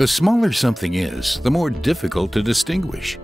The smaller something is, the more difficult to distinguish.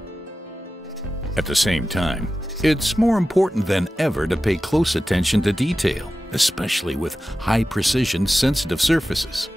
At the same time, it's more important than ever to pay close attention to detail, especially with high-precision sensitive surfaces.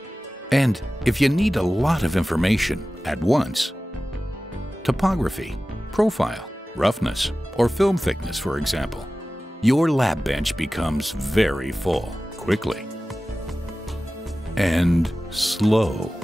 And if you need a lot of information at once, topography, profile, roughness, or film thickness, for example, your lab bench becomes very full quickly. And slow.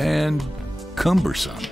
And cumbersome.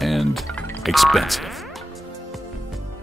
And expensive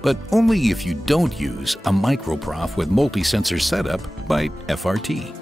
but only if you don't use a MicroProf with multi-sensor setup by FRT.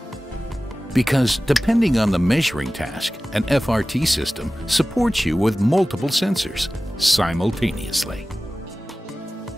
Because depending on the measuring task, an FRT system supports you with multiple sensors simultaneously.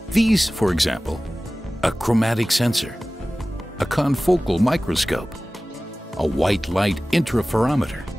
These, for example, a chromatic sensor, a confocal microscope, a white light interferometer,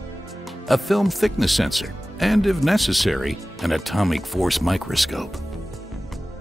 a film thickness sensor, and if necessary, an atomic force microscope.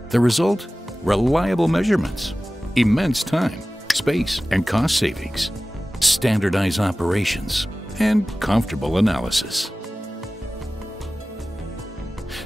The result? Reliable measurements, immense time, space, and cost savings, standardized operations, and comfortable analysis.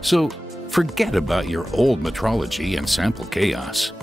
So forget about your old metrology and sample chaos.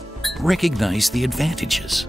Recognize the advantages.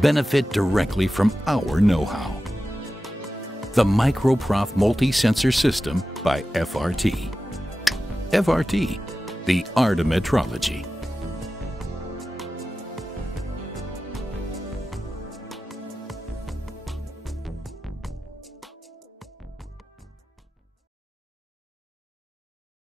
Benefit directly from our know-how. The MicroProf Multi-Sensor System by FRT. FRT, the art of metrology.